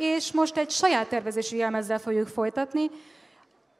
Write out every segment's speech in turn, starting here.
és most egy saját tervezésű jelmezzel fogjuk folytatni.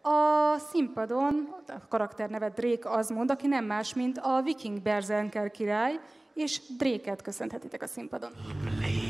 A színpadon a karakter neve Drake Azmond, aki nem más, mint a viking Berzenker király, és Drake-et köszönhetitek a színpadon. Blaze,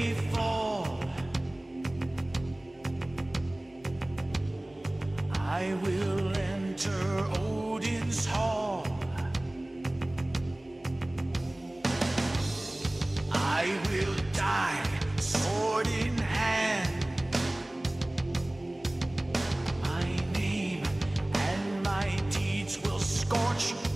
I will enter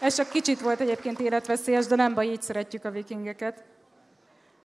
Ez csak kicsit volt egyébként életveszélyes, de nem baj, így szeretjük a vikingeket.